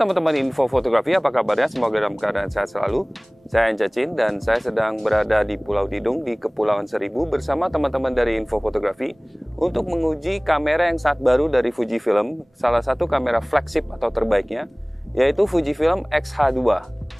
Teman-teman info fotografi, apa kabarnya? Semoga dalam keadaan sehat selalu. Saya Encacin dan saya sedang berada di Pulau Didung di Kepulauan Seribu bersama teman-teman dari info fotografi untuk menguji kamera yang saat baru dari Fujifilm, salah satu kamera flagship atau terbaiknya, yaitu Fujifilm X-H2.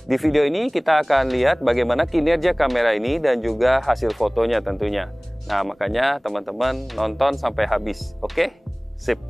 Di video ini kita akan lihat bagaimana kinerja kamera ini dan juga hasil fotonya tentunya. Nah makanya teman-teman nonton sampai habis, oke? Sip!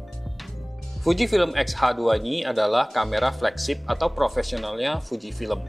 Fujifilm X-H2 ini adalah kamera flagship atau profesionalnya Fujifilm.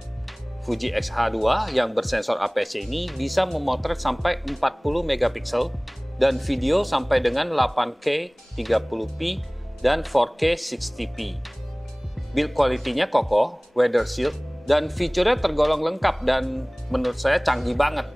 Fuji X-H2 yang bersensor APS-C ini bisa memotret sampai 40 megapiksel dan video sampai dengan 8K 30p dan 4K 60p. Build quality-nya kokoh, weather shield, dan fiturnya tergolong lengkap dan menurut saya canggih banget.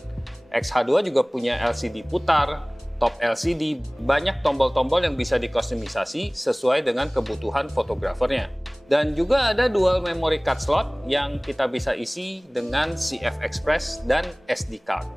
X-H2 juga punya LCD putar, top LCD, banyak tombol-tombol yang bisa dikustomisasi sesuai dengan kebutuhan fotografernya. Dan juga ada dual memory card slot yang kita bisa isi dengan CF Express dan SD card.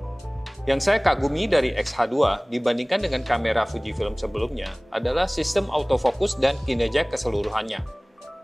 Yang saya kagumi dari X-H2 dibandingkan dengan kamera Fujifilm sebelumnya adalah sistem autofocus dan kinerja keseluruhannya.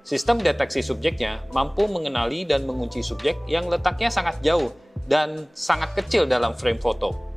Sistem deteksi subjeknya mampu mengenali dan mengunci subjek yang letaknya sangat jauh dan sangat kecil dalam frame foto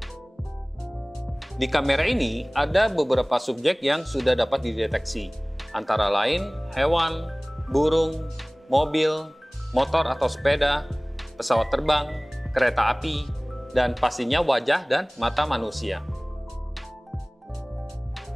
di kamera ini ada beberapa subjek yang sudah dapat dideteksi, antara lain hewan, burung, mobil, motor atau sepeda, pesawat terbang, kereta api, dan pastinya wajah dan mata manusia.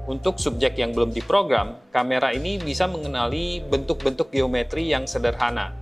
Untuk subjek yang belum diprogram, kamera ini bisa mengenali bentuk-bentuk geometri yang sederhana.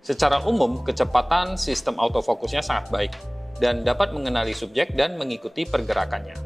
Secara umum, kecepatan sistem autofokusnya sangat baik, dan dapat mengenali subjek dan mengikuti pergerakannya.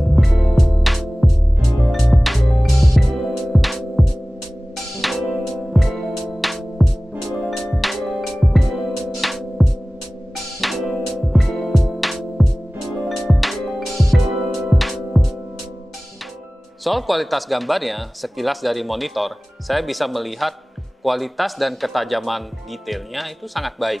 Soal kualitas gambarnya, sekilas dari monitor, saya bisa melihat kualitas dan ketajaman detailnya itu sangat baik.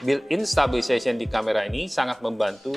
Built-in stabilization di kamera ini sangat membantu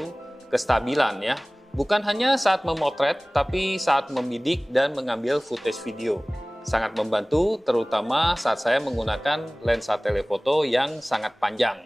kestabilan ya, bukan hanya saat memotret, tapi saat membidik dan mengambil footage video. Sangat membantu terutama saat saya menggunakan lensa telefoto yang sangat panjang.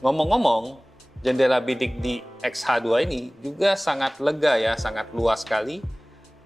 Ngomong-ngomong, jendela bidik di X-H2 ini juga sangat lega ya, sangat luas sekali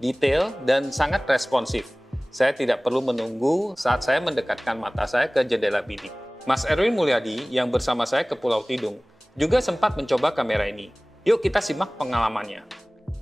detail, dan sangat responsif. Saya tidak perlu menunggu saat saya mendekatkan mata saya ke jendela bidik. Mas Erwin Mulyadi yang bersama saya ke Pulau Tidung juga sempat mencoba kamera ini. Yuk kita simak pengalamannya.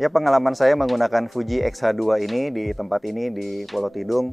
Ya pengalaman saya menggunakan Fuji X-H2 ini di tempat ini di Pulau Tidung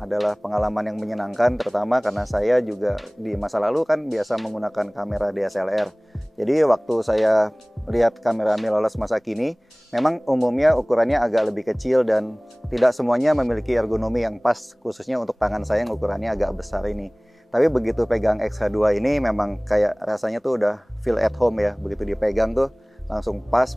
adalah pengalaman yang menyenangkan terutama karena saya juga di masa lalu kan biasa menggunakan kamera DSLR jadi waktu saya lihat kamera mirrorless masa kini, memang umumnya ukurannya agak lebih kecil dan tidak semuanya memiliki ergonomi yang pas, khususnya untuk tangan saya yang ukurannya agak besar ini. Tapi begitu pegang X-H2 ini memang kayak rasanya tuh udah feel at home ya. Begitu dipegang tuh langsung pas,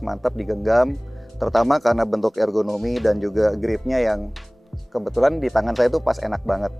mantap digenggam. Terutama karena bentuk ergonomi dan juga gripnya yang kebetulan di tangan saya tuh pas enak banget.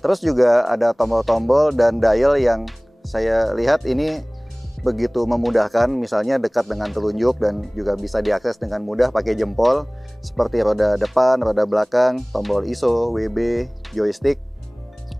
Terus juga ada tombol-tombol dan dial yang saya lihat ini begitu memudahkan misalnya dekat dengan telunjuk dan juga bisa diakses dengan mudah pakai jempol seperti roda depan, roda belakang, tombol ISO, WB, joystick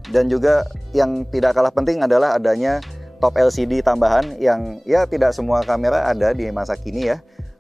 dan juga yang tidak kalah penting adalah adanya top LCD tambahan yang ya tidak semua kamera ada di masa kini ya.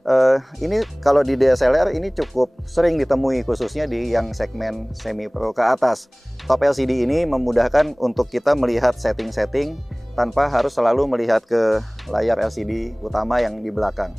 Uh, ini kalau di DSLR ini cukup sering ditemui khususnya di yang segmen semi pro ke atas. Top LCD ini memudahkan untuk kita melihat setting-setting tanpa harus selalu melihat ke layar LCD utama yang di belakang.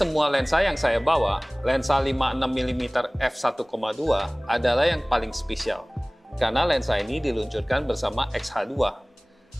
Semua lensa yang saya bawa, lensa 56mm f1,2 adalah yang paling spesial karena lensa ini diluncurkan bersama XH2.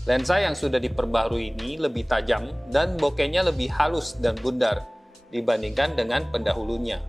Lensa yang sudah diperbarui ini lebih tajam dan bokehnya lebih halus dan bundar dibandingkan dengan pendahulunya.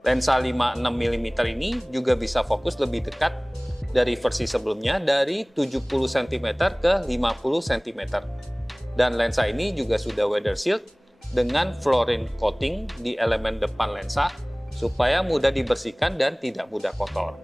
Lensa 56mm ini juga bisa fokus lebih dekat dari versi sebelumnya dari 70 cm ke 50 cm. Dan lensa ini juga sudah weather shield dengan fluorine coating di elemen depan lensa supaya mudah dibersihkan dan tidak mudah kotor.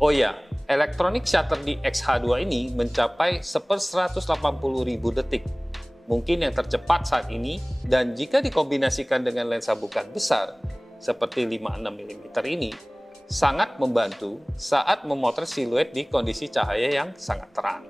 Oh ya, elektronik shutter di XH2 ini mencapai 180.000 detik. Mungkin yang tercepat saat ini dan jika dikombinasikan dengan lensa bukan besar seperti 56mm ini, sangat membantu saat memotret siluet di kondisi cahaya yang sangat terang.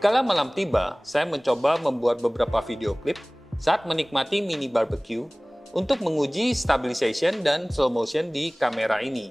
Dikala malam tiba, saya mencoba membuat beberapa video klip saat menikmati mini barbecue untuk menguji stabilization dan slow motion di kamera ini.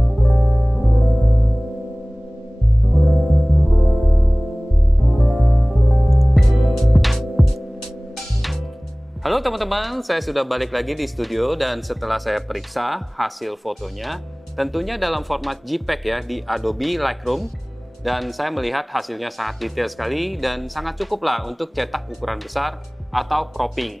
Teman-teman, saya sudah balik lagi di studio dan setelah saya periksa hasil fotonya, tentunya dalam format JPEG ya di Adobe Lightroom dan saya melihat hasilnya sangat detail sekali dan sangat cukup lah untuk cetak ukuran besar atau cropping.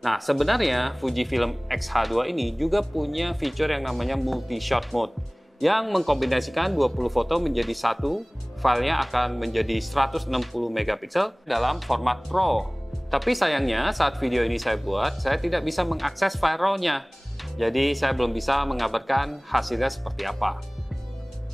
Nah, sebenarnya Fujifilm X-H2 ini juga punya fitur yang namanya multi shot mode yang mengkombinasikan 20 foto menjadi satu, filenya akan menjadi 160 megapiksel dalam format RAW tapi sayangnya saat video ini saya buat, saya tidak bisa mengakses file RAW-nya. Jadi saya belum bisa mengabarkan hasilnya seperti apa.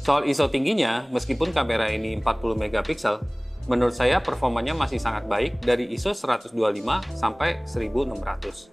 Soal ISO tingginya, meskipun kamera ini 40 megapiksel, menurut saya performanya masih sangat baik dari ISO 125 sampai 1600.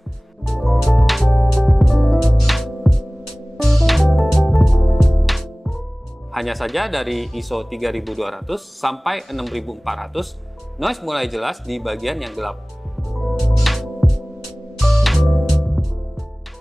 Hanya saja dari ISO 3200 sampai 6400, noise mulai jelas di bagian yang gelap.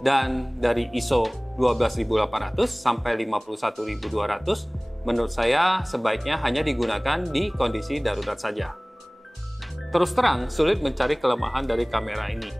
Dan dari ISO 12800 sampai 51200 menurut saya sebaiknya hanya digunakan di kondisi darurat saja. Terus terang, sulit mencari kelemahan dari kamera ini.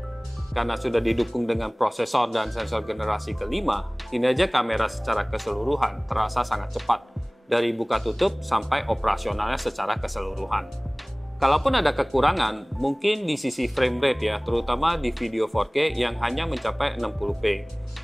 Karena sudah didukung dengan prosesor dan sensor generasi kelima, kinerja kamera secara keseluruhan terasa sangat cepat, dari buka tutup sampai operasionalnya secara keseluruhan. Kalaupun ada kekurangan, mungkin di sisi frame rate ya, terutama di video 4K yang hanya mencapai 60p.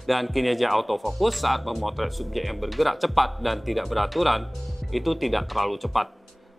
Dan kinerja autofocus saat memotret subjek yang bergerak cepat dan tidak beraturan, itu tidak terlalu cepat.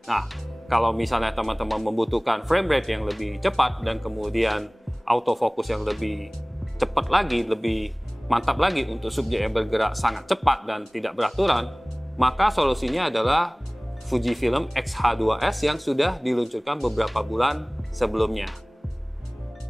Nah, kalau misalnya teman-teman membutuhkan frame rate yang lebih cepat dan kemudian autofocus yang lebih cepat lagi, lebih mantap lagi untuk subjek yang bergerak sangat cepat dan tidak beraturan, maka solusinya adalah Fujifilm X-H2S yang sudah diluncurkan beberapa bulan sebelumnya.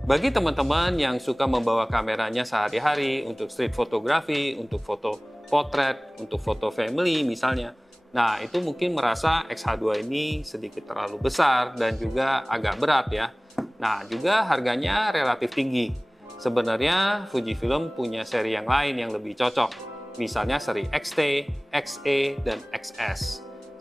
Bagi teman-teman yang suka membawa kameranya sehari-hari untuk street photography, untuk foto potret, untuk foto family misalnya, nah itu mungkin merasa X-H2 ini sedikit terlalu besar dan juga agak berat ya. Nah juga harganya relatif tinggi. Sebenarnya Fujifilm punya seri yang lain yang lebih cocok, misalnya seri XT, XE, dan XS.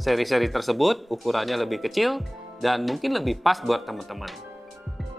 Seri-seri tersebut ukurannya lebih kecil dan mungkin lebih pas buat teman-teman.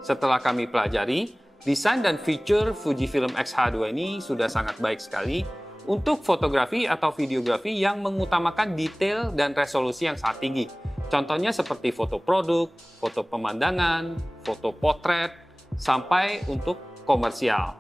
Setelah kami pelajari, desain dan fitur Fujifilm X-H2 ini sudah sangat baik sekali untuk fotografi atau videografi yang mengutamakan detail dan resolusi yang sangat tinggi. Contohnya seperti foto produk, foto pemandangan, foto potret, sampai untuk komersial.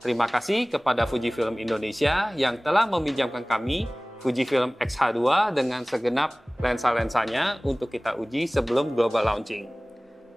Terima kasih kepada Fujifilm Indonesia yang telah meminjamkan kami Fujifilm X-H2 dengan segenap lensa-lensanya untuk kita uji sebelum global launching.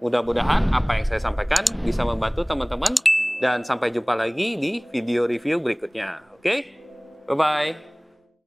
Mudah-mudahan apa yang saya sampaikan bisa membantu teman-teman dan sampai jumpa lagi di video review berikutnya. Oke? Bye-bye.